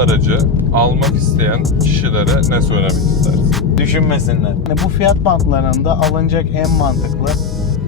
aracı almak isteyen kişilere ne söylemek istersin? Düşünmesinler. Yani bu fiyat bantlarında alınacak en mantıklı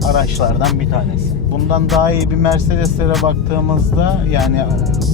araçlardan bir tanesi. Bundan daha iyi bir Mercedes'lere baktığımızda yani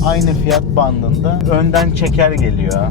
aynı fiyat bandında önden çeker geliyor.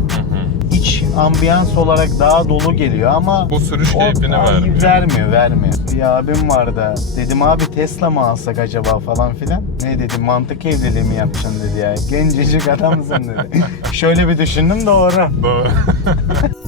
İç ambiyans olarak daha dolu geliyor ama Bu sürüş o keyfini vermiyor. Vermiyor, vermiyor. Bir abim vardı. Dedim abi Tesla mı alsak acaba falan filan. Ne dedi mantık evliliği mi yapacaksın dedi ya. Gencecik adamsın dedi. Şöyle bir düşündüm doğru. Doğru.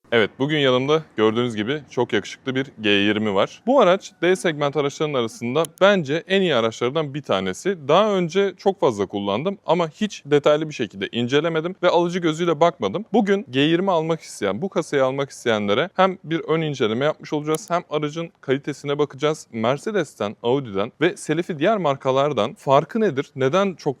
Evet bugün yanımda gördüğünüz gibi çok yakışıklı bir G20 var. Bu araç D segment araçların arasında bence en iyi araçlardan bir tanesi. Daha önce çok fazla kullandım ama hiç detaylı bir şekilde incelemedim ve alıcı gözüyle bakmadım. Bugün G20 almak isteyen, bu kasayı almak isteyenlere hem bir ön inceleme yapmış olacağız hem aracın kalitesine bakacağız. Mercedes'ten, Audi'den ve Selefi diğer markalardan farkı nedir? Neden çok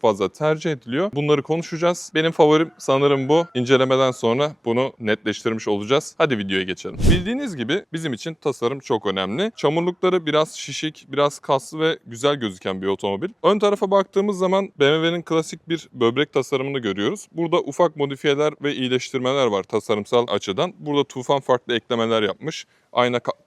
fazla tercih ediliyor? Bunları konuşacağız. Benim favorim sanırım bu. İncelemeden sonra bunu netleştirmiş olacağız. Hadi videoya geçelim. Bildiğiniz gibi bizim için tasarım çok önemli. Çamurlukları biraz şişik, biraz kaslı ve güzel gözüken bir otomobil. Ön tarafa baktığımız zaman BMW'nin klasik bir böbrek tasarımını görüyoruz. Burada ufak modifiyeler ve iyileştirmeler var tasarımsal açıdan. Burada Tufan farklı eklemeler yapmış. Ayna ka-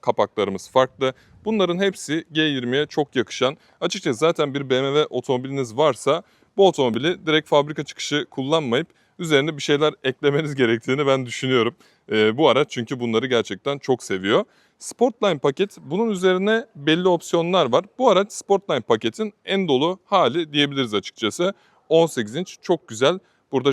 kapaklarımız farklı. Bunların hepsi G20'ye çok yakışan. Açıkçası zaten bir BMW otomobiliniz varsa bu otomobili direkt fabrika çıkışı kullanmayıp üzerine bir şeyler eklemeniz gerektiğini ben düşünüyorum. Ee, bu araç çünkü bunları gerçekten çok seviyor. Sportline paket bunun üzerine belli opsiyonlar var. Bu araç Sportline paketin en dolu hali diyebiliriz açıkçası. 18 inç çok güzel. Burada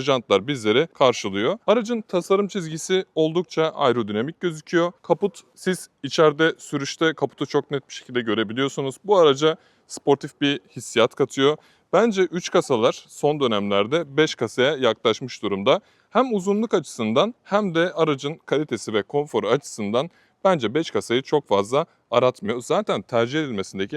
jantlar bizleri karşılıyor. Aracın tasarım çizgisi oldukça aerodinamik gözüküyor. Kaput siz içeride sürüşte kaputu çok net bir şekilde görebiliyorsunuz. Bu araca sportif bir hissiyat katıyor. Bence 3 kasalar son dönemlerde 5 kasaya yaklaşmış durumda. Hem uzunluk açısından hem de aracın kalitesi ve konforu açısından bence 5 kasayı çok fazla aratmıyor. Zaten tercih edilmesindeki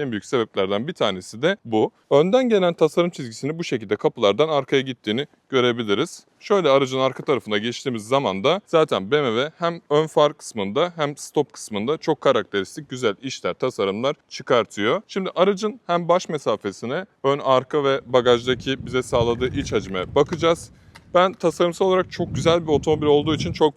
en büyük sebeplerden bir tanesi de bu. Önden gelen tasarım çizgisini bu şekilde kapılardan arkaya gittiğini görebiliriz. Şöyle aracın arka tarafına geçtiğimiz zaman da zaten BMW hem ön far kısmında hem stop kısmında çok karakteristik güzel işler, tasarımlar çıkartıyor. Şimdi aracın hem baş mesafesine, ön arka ve bagajdaki bize sağladığı iç hacme bakacağız. Ben tasarımsal olarak çok güzel bir otomobil olduğu için çok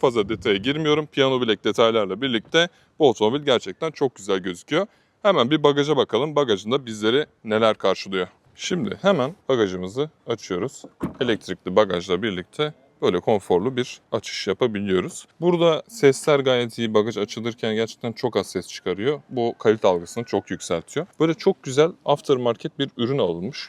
fazla detaya girmiyorum. Piyano bilek detaylarla birlikte bu otomobil gerçekten çok güzel gözüküyor. Hemen bir bagaja bakalım. Bagajında bizleri neler karşılıyor. Şimdi hemen bagajımızı açıyoruz. Elektrikli bagajla birlikte böyle konforlu bir açış yapabiliyoruz. Burada sesler gayet iyi. Bagaj açılırken gerçekten çok az ses çıkarıyor. Bu kalite algısını çok yükseltiyor. Böyle çok güzel aftermarket bir ürün alınmış.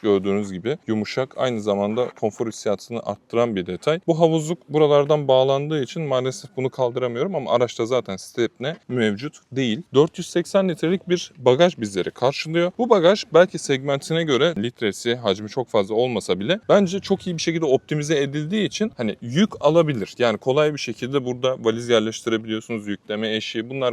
Gördüğünüz gibi yumuşak aynı zamanda konfor hissiyatını arttıran bir detay. Bu havuzluk buralardan bağlandığı için maalesef bunu kaldıramıyorum ama araçta zaten stepne mevcut değil. 480 litrelik bir bagaj bizleri karşılıyor. Bu bagaj belki segmentine göre litresi, hacmi çok fazla olmasa bile bence çok iyi bir şekilde optimize edildiği için hani yük alabilir. Yani kolay bir şekilde burada valiz yerleştirebiliyorsunuz. Yükleme eşiği bunlar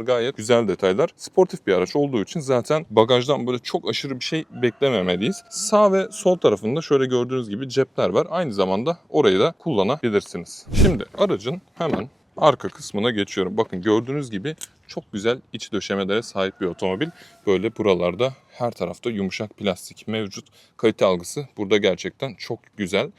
gayet güzel detaylar. Sportif bir araç olduğu için zaten bagajdan böyle çok aşırı bir şey beklememeliyiz. Sağ ve sol tarafında şöyle gördüğünüz gibi cepler var. Aynı zamanda orayı da kullanabilirsiniz. Şimdi aracın hemen arka kısmına geçiyorum. Bakın gördüğünüz gibi çok güzel iç döşemelere sahip bir otomobil. Böyle buralarda her tarafta yumuşak plastik mevcut. Kalite algısı burada gerçekten çok güzel.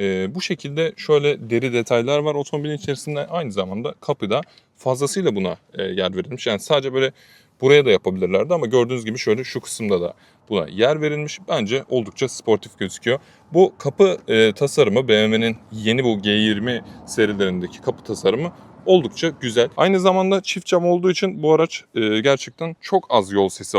Ee, bu şekilde şöyle deri detaylar var otomobilin içerisinde. Aynı zamanda kapıda fazlasıyla buna e, yer verilmiş. Yani sadece böyle buraya da yapabilirlerdi ama gördüğünüz gibi şöyle şu kısımda da buna yer verilmiş. Bence oldukça sportif gözüküyor. Bu kapı e, tasarımı BMW'nin yeni bu G20 serilerindeki kapı tasarımı oldukça güzel. Aynı zamanda çift cam olduğu için bu araç e, gerçekten çok az yol sesi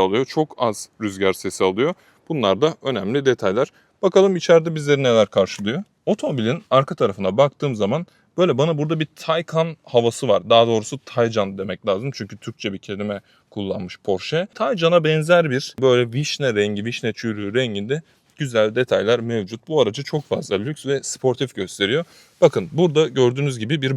alıyor. Çok az rüzgar sesi alıyor. Bunlar da önemli detaylar. Bakalım içeride bizleri neler karşılıyor. Otomobilin arka tarafına baktığım zaman böyle bana burada bir Taycan havası var. Daha doğrusu Taycan demek lazım çünkü Türkçe bir kelime kullanmış Porsche. Taycan'a benzer bir böyle vişne rengi, vişne çürüğü renginde güzel detaylar mevcut. Bu aracı çok fazla lüks ve sportif gösteriyor. Bakın burada gördüğünüz gibi bir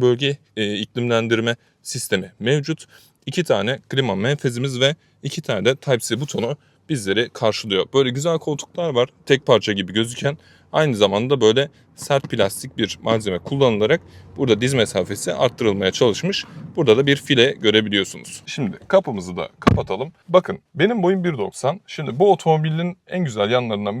bölge e, iklimlendirme sistemi mevcut. İki tane klima menfezimiz ve iki tane de Type-C butonu bizleri karşılıyor. Böyle güzel koltuklar var. Tek parça gibi gözüken Aynı zamanda böyle sert plastik bir malzeme kullanılarak burada diz mesafesi arttırılmaya çalışmış. Burada da bir file görebiliyorsunuz. Şimdi kapımızı da kapatalım. Bakın benim boyum 1.90. Şimdi bu otomobilin en güzel yanlarından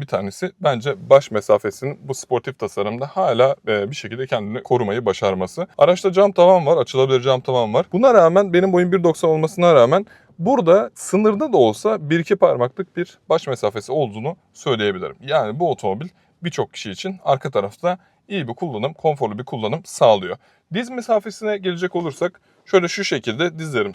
bir tanesi bence baş mesafesinin bu sportif tasarımda hala e, bir şekilde kendini korumayı başarması. Araçta cam tavan var, açılabilir cam tavan var. Buna rağmen benim boyum 1.90 olmasına rağmen Burada sınırda da olsa bir iki parmaklık bir baş mesafesi olduğunu söyleyebilirim. Yani bu otomobil birçok kişi için arka tarafta iyi bir kullanım, konforlu bir kullanım sağlıyor. Diz mesafesine gelecek olursak şöyle şu şekilde dizlerim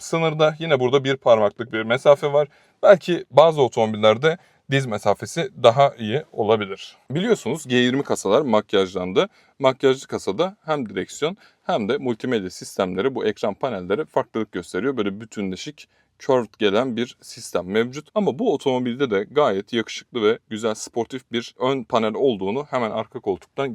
sınırda. Yine burada bir parmaklık bir mesafe var. Belki bazı otomobillerde diz mesafesi daha iyi olabilir. Biliyorsunuz G20 kasalar makyajlandı. Makyajlı kasada hem direksiyon hem de multimedya sistemleri bu ekran panelleri farklılık gösteriyor. Böyle bütünleşik curved gelen bir sistem mevcut. Ama bu otomobilde de gayet yakışıklı ve güzel sportif bir ön panel olduğunu hemen arka koltuktan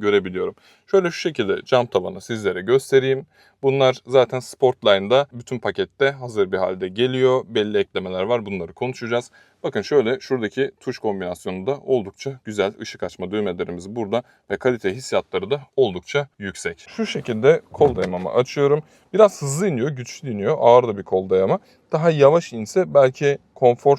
görebiliyorum. Şöyle şu şekilde cam tavanı sizlere göstereyim. Bunlar zaten Sportline'da bütün pakette hazır bir halde geliyor. Belli eklemeler var bunları konuşacağız. Bakın şöyle şuradaki tuş kombinasyonu da oldukça güzel. Işık açma düğmelerimiz burada ve kalite hissiyatları da oldukça yüksek. Şu şekilde kol dayamamı açıyorum. Biraz hızlı iniyor, güçlü iniyor. Ağır da bir kol dayama. Daha yavaş inse belki konfor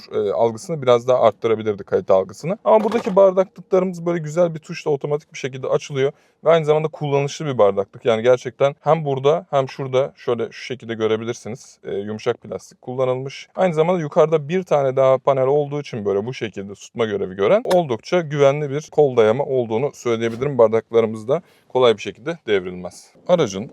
e, algısını biraz daha arttırabilirdi kalite algısını. Ama buradaki bardaklıklarımız böyle güzel bir tuşla otomatik bir şekilde açılıyor. Ve aynı zamanda kullanışlı bir bardaklık. Yani gerçekten hem burada hem şurada şöyle şu şekilde görebilirsiniz. E, yumuşak plastik kullanılmış. Aynı zamanda yukarıda bir tane daha panel olduğu için böyle bu şekilde tutma görevi gören oldukça güvenli bir kol dayama olduğunu söyleyebilirim. Bardaklarımız da kolay bir şekilde devrilmez. Aracın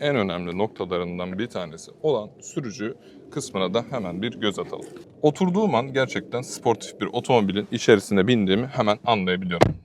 en önemli noktalarından bir tanesi olan sürücü kısmına da hemen bir göz atalım. Oturduğum an gerçekten sportif bir otomobilin içerisine bindiğimi hemen anlayabiliyorum.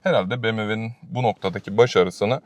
Herhalde BMW'nin bu noktadaki başarısını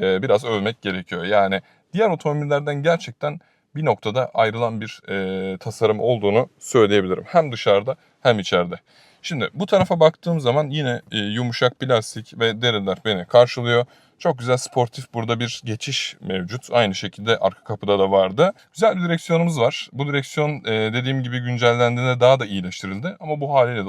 e, biraz övmek gerekiyor. Yani diğer otomobillerden gerçekten bir noktada ayrılan bir e, tasarım olduğunu söyleyebilirim. Hem dışarıda hem içeride. Şimdi bu tarafa baktığım zaman yine e, yumuşak plastik ve deriler beni karşılıyor. Çok güzel sportif burada bir geçiş mevcut. Aynı şekilde arka kapıda da vardı. Güzel bir direksiyonumuz var. Bu direksiyon e, dediğim gibi güncellendiğinde daha da iyileştirildi. Ama bu haliyle de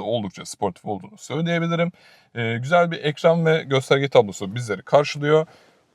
oldukça sportif olduğunu söyleyebilirim. E, güzel bir ekran ve gösterge tablosu bizleri karşılıyor.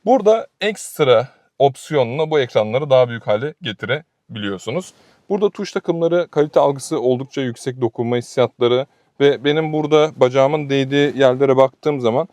Burada ekstra opsiyonla bu ekranları daha büyük hale getirebiliyorsunuz. Burada tuş takımları kalite algısı oldukça yüksek dokunma hissiyatları ve benim burada bacağımın değdiği yerlere baktığım zaman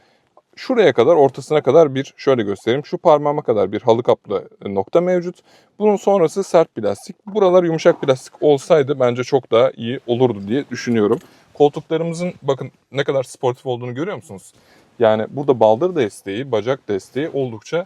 şuraya kadar ortasına kadar bir şöyle göstereyim. Şu parmağıma kadar bir halı kaplı nokta mevcut. Bunun sonrası sert plastik. Buralar yumuşak plastik olsaydı bence çok daha iyi olurdu diye düşünüyorum. Koltuklarımızın bakın ne kadar sportif olduğunu görüyor musunuz? Yani burada baldır desteği, bacak desteği oldukça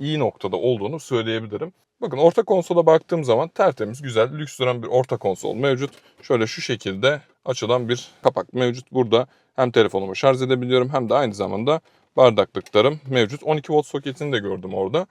iyi noktada olduğunu söyleyebilirim. Bakın orta konsola baktığım zaman tertemiz, güzel, lüks duran bir orta konsol mevcut. Şöyle şu şekilde açılan bir kapak mevcut. Burada hem telefonumu şarj edebiliyorum hem de aynı zamanda bardaklıklarım mevcut. 12 volt soketini de gördüm orada.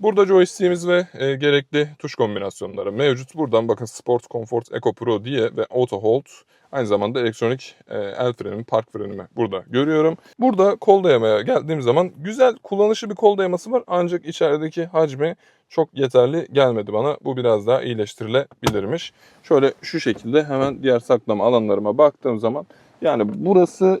Burada joystick'imiz ve e, gerekli tuş kombinasyonları mevcut. Buradan bakın Sport Comfort Eco Pro diye ve Auto Hold aynı zamanda elektronik e, el frenimi, park frenimi burada görüyorum. Burada kol dayamaya geldiğim zaman güzel kullanışlı bir kol dayaması var ancak içerideki hacmi çok yeterli gelmedi bana. Bu biraz daha iyileştirilebilirmiş. Şöyle şu şekilde hemen diğer saklama alanlarıma baktığım zaman yani burası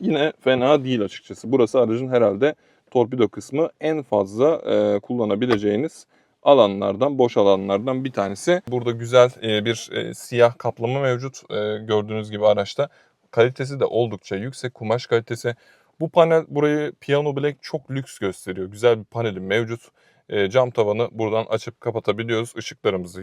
yine fena değil açıkçası. Burası aracın herhalde torpido kısmı en fazla e, kullanabileceğiniz alanlardan, boş alanlardan bir tanesi. Burada güzel e, bir e, siyah kaplama mevcut e, gördüğünüz gibi araçta. Kalitesi de oldukça yüksek, kumaş kalitesi. Bu panel burayı Piano Black çok lüks gösteriyor. Güzel bir paneli mevcut. E, cam tavanı buradan açıp kapatabiliyoruz. Işıklarımızı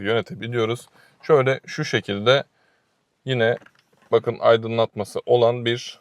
yönetebiliyoruz. Şöyle şu şekilde yine bakın aydınlatması olan bir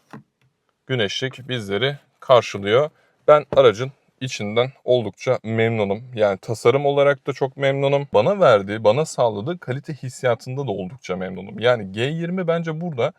güneşlik bizleri karşılıyor. Ben aracın içinden oldukça memnunum. Yani tasarım olarak da çok memnunum. Bana verdiği, bana sağladığı kalite hissiyatında da oldukça memnunum. Yani G20 bence burada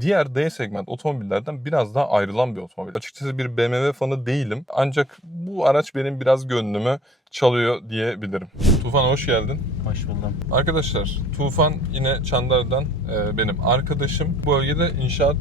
diğer D segment otomobillerden biraz daha ayrılan bir otomobil. Açıkçası bir BMW fanı değilim. Ancak bu araç benim biraz gönlümü çalıyor diyebilirim. Tufan hoş geldin. Hoş buldum. Arkadaşlar Tufan yine Çandar'dan e, benim arkadaşım. Bu bölgede inşaat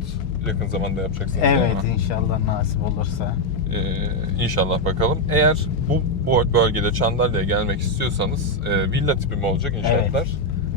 yakın zamanda yapacaksınız değil mi? Evet inşallah nasip olursa. Ee, inşallah bakalım. Eğer bu, bu bölgede Çandarlı'ya gelmek istiyorsanız e, villa tipi mi olacak inşaatlar?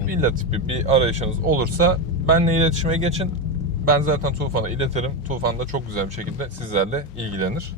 Villa tipi bir arayışınız olursa benimle iletişime geçin. Ben zaten Tufan'a iletirim. Tufan da çok güzel bir şekilde sizlerle ilgilenir.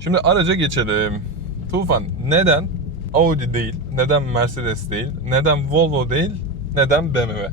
Şimdi araca geçelim. Tufan neden Audi değil, neden Mercedes değil, neden Volvo değil, neden BMW?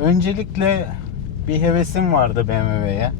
Öncelikle bir hevesim vardı BMW'ye.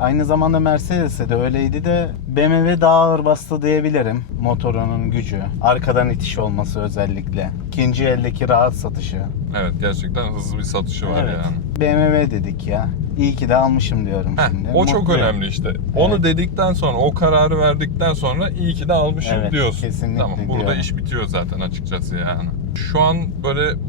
Aynı zamanda Mercedes'e de öyleydi de BMW daha ağır bastı diyebilirim. Motorunun gücü, arkadan itiş olması özellikle. İkinci eldeki rahat satışı. Evet gerçekten hızlı bir satışı var Evet. yani. BMW dedik ya. İyi ki de almışım diyorum Heh, şimdi. o çok Mutluyum. önemli işte. Onu dedikten sonra, o kararı verdikten sonra iyi ki de almışım Evet, diyorsun. kesinlikle tamam, burada diyorum. iş bitiyor zaten açıkçası yani. Şu an böyle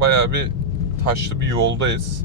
bayağı bir taşlı bir yoldayız.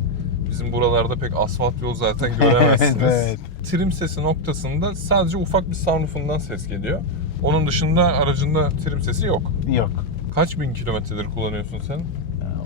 Bizim buralarda pek asfalt yol zaten göremezsiniz. Evet, evet. Trim sesi noktasında sadece ufak bir sunroofundan ses geliyor. Onun dışında aracında trim sesi yok. Yok. Kaç bin kilometredir kullanıyorsun sen?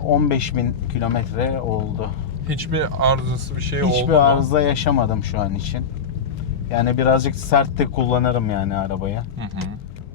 15 bin kilometre oldu. Hiçbir arızası bir şey oldu Hiçbir mu? arıza yaşamadım şu an için. Yani birazcık sert de kullanırım yani arabayı. Hı hı.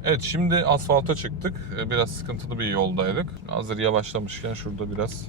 Evet şimdi asfalta çıktık. Ee, Biraz sıkıntılı bir yoldaydık. Hazır yavaşlamışken şurada biraz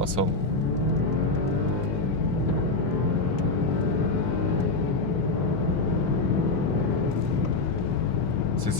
basalım.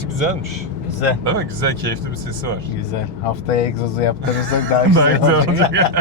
Sesi güzelmiş. Güzel. Değil mi? Güzel, keyifli bir sesi var. Güzel. Haftaya egzozu yaptırırsak daha güzel, olacak.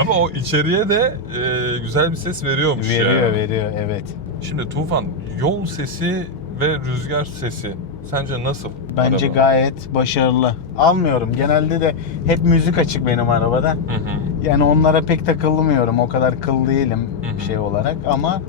Ama o içeriye de e, güzel bir ses veriyormuş veriyor yani. veriyor evet. Şimdi Tufan, yol sesi ve rüzgar sesi sence nasıl? Bence araba? gayet başarılı. Almıyorum. Genelde de hep müzik açık benim arabada. Hı hı. Yani onlara pek takılmıyorum. O kadar kıl değilim Hı hı. şey olarak ama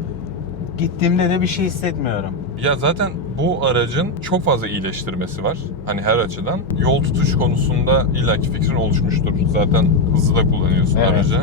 gittiğimde de bir şey hissetmiyorum. Ya zaten bu aracın çok fazla iyileştirmesi var. Hani her açıdan. Yol tutuş konusunda illaki fikrin oluşmuştur. Zaten hızlı da kullanıyorsun Evet. aracı.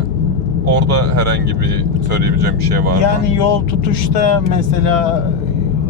Orada herhangi bir söyleyebileceğim bir şey var mı? Yani yol tutuşta mesela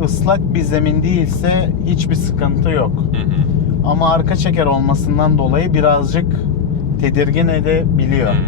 ıslak bir zemin değilse hiçbir sıkıntı yok. Hı hı. Ama arka çeker olmasından dolayı birazcık tedirgin edebiliyor. Hı.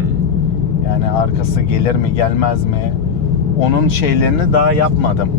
Yani arkası gelir mi gelmez mi? Onun şeylerini daha yapmadım.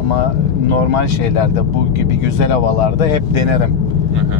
Ama normal şeylerde bu gibi güzel havalarda hep denerim.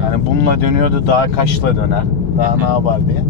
Yani bununla dönüyordu daha kaçla döner. Daha ne yapar diye.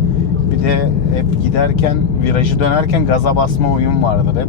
Bir de hep giderken virajı dönerken gaza basma uyum vardır hep.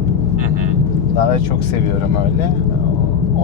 Daha çok seviyorum öyle.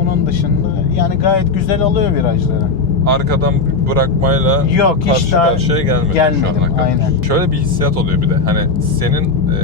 Onun dışında yani gayet güzel alıyor virajları. Arkadan bırakmayla Yok, hiç karşı daha karşıya gelmedim, gelmedim, şu ana kadar. aynen. Şöyle bir hissiyat oluyor bir de. Hani senin e,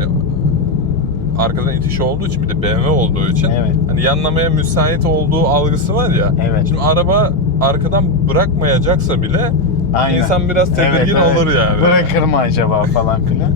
arkadan itiş olduğu için bir de BMW olduğu için Evet. hani yanlamaya müsait olduğu algısı var ya. Evet. Şimdi araba arkadan bırakmayacaksa bile Aynen. İnsan biraz tedirgin olur yani. Bırakır mı acaba falan filan.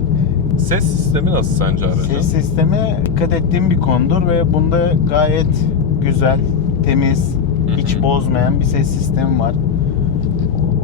Ses sistemi nasıl sence aracın? Ses sistemi dikkat ettiğim bir konudur ve bunda gayet güzel, temiz, hiç bozmayan bir ses sistemi var.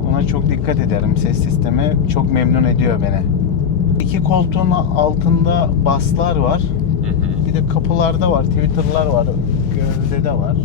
Ona çok dikkat ederim. Ses sistemi çok memnun ediyor beni. İki koltuğun altında baslar var. Bir de kapılarda var, Twitter'lar var, gövdede var.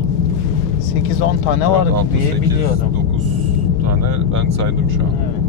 8-10 tane var Altı, diye sekiz, biliyordum. dokuz tane ben saydım şu an. Evet.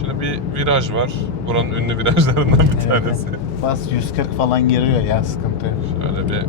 Şimdi bir viraj var. Buranın ünlü virajlarından bir Evet. tanesi. Bas 140 falan giriyor ya sıkıntı. Şöyle bir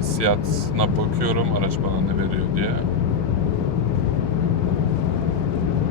hissiyatına bakıyorum araç bana ne veriyor diye.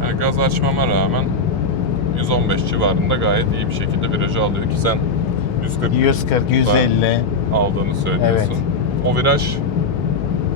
Yani gaz açmama rağmen 115 civarında gayet iyi bir şekilde virajı alıyor ki sen 140 140, 150. aldığını söylüyorsun. Evet. O viraj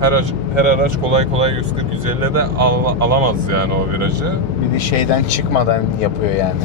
her her araç kolay kolay 140-150'de al- alamaz yani o virajı. Bir de şeyden çıkmadan yapıyor yani.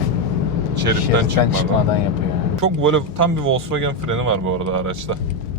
Şeritten, Şeritten çıkmadan. çıkmadan yapıyor yani. Çok böyle tam bir Volkswagen freni var bu arada araçta.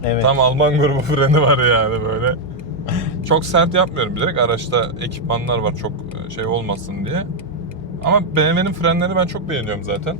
Evet. Tam Alman grubu freni var yani böyle. çok sert yapmıyorum bilerek araçta ekipmanlar var çok şey olmasın diye. Ama BMW'nin frenleri ben çok beğeniyorum zaten.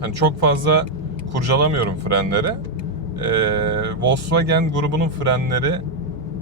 Hani çok fazla kurcalamıyorum frenleri. Ee, Volkswagen grubunun frenleri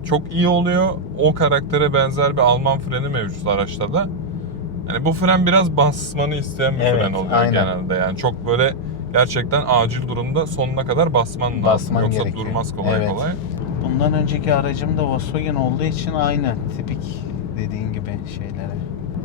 çok iyi oluyor. O karaktere benzer bir Alman freni mevcut araçta da. Yani bu fren biraz basmanı isteyen bir Evet, fren oluyor aynen. genelde. Yani çok böyle gerçekten acil durumda sonuna kadar basman lazım. Basman Yoksa gerekiyor. durmaz kolay Evet. kolay. Bundan önceki aracım da Volkswagen olduğu için aynı tipik dediğin gibi şeylere.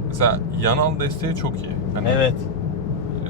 Mesela yanal desteği çok iyi. Hani, Evet.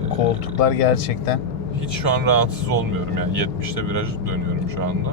e, Koltuklar gerçekten. Hiç şu an rahatsız olmuyorum yani 70'te viraj dönüyorum şu anda.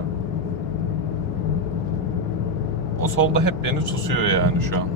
O solda hep beni tutuyor yani şu an.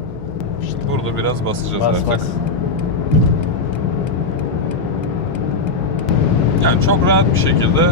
İşte burada biraz basacağız Bas artık. bas. Yani çok rahat bir şekilde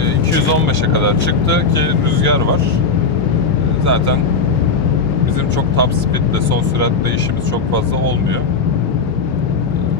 e, 215'e kadar çıktı ki rüzgar var. E, zaten bizim çok top speedle, son süratle işimiz çok fazla olmuyor.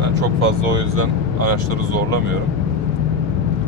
Ben çok fazla o yüzden araçları zorlamıyorum.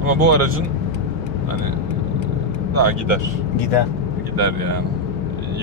Ama bu aracın hani daha gider. Gider. Gider yani.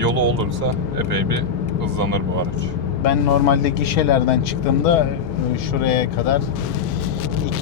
Yolu olursa epey bir hızlanır bu araç. Ben normalde gişelerden çıktığımda e, şuraya kadar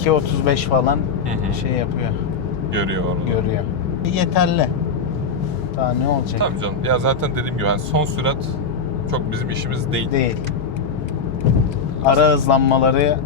2.35 falan Hı hı. şey yapıyor, Görüyor orada. görüyor. Yeterli. Daha ne olacak? Tabii canım. Ya zaten dediğim gibi hani son sürat çok bizim işimiz değil. Değil. Ara hızlanmaları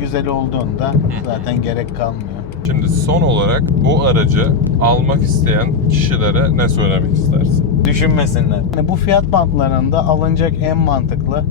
güzel olduğunda zaten gerek kalmıyor. Şimdi son olarak bu aracı almak isteyen kişilere ne söylemek istersin? Düşünmesinler. Yani Bu fiyat bantlarında alınacak en mantıklı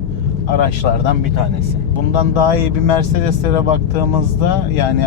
araçlardan bir tanesi. Bundan daha iyi bir Mercedes'lere baktığımızda yani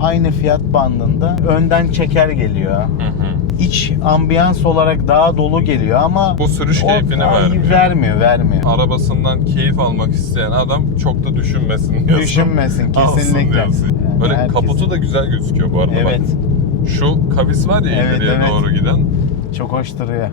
aynı fiyat bandında önden çeker geliyor. Hı hı. İç ambiyans olarak daha dolu geliyor ama Bu sürüş o- keyfini ay, vermiyor. Vermiyor, vermiyor. Arabasından keyif almak isteyen adam çok da düşünmesin diyorsun. Düşünmesin kesinlikle. diyorsun. Yani Böyle herkes- kaputu da güzel gözüküyor bu arada. Evet. Bak, şu kavis var ya Evet, ileriye evet. doğru giden. Çok hoş duruyor.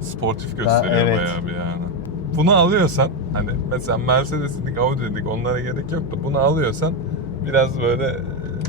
Sportif gösteriyor evet. bayağı bir yani. Bunu alıyorsan hani mesela Mercedes dedik, Audi dedik onlara gerek yok da bunu alıyorsan biraz böyle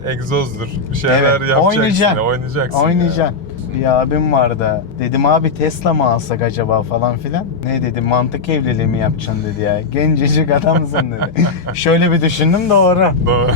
egzozdur. Bir şeyler Evet, yapacaksın. oynayacaksın. Oynayacaksın. Oynayacaksın. Bir abim vardı. Dedim abi Tesla mı alsak acaba falan filan. Ne dedi mantık evliliği mi yapacaksın dedi ya. Gencecik adamsın dedi. Şöyle bir düşündüm doğru. Doğru.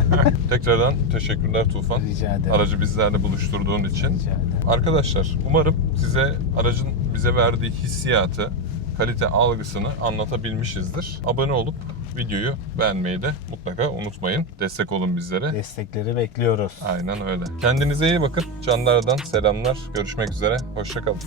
Tekrardan teşekkürler Tufan. Rica ederim. Aracı bizlerle buluşturduğun için. Rica ederim. Arkadaşlar umarım size aracın bize verdiği hissiyatı, kalite algısını anlatabilmişizdir. Abone olup videoyu beğenmeyi de mutlaka unutmayın. Destek olun bizlere. Destekleri bekliyoruz. Aynen öyle. Kendinize iyi bakın. Canlardan selamlar. Görüşmek üzere. Hoşçakalın.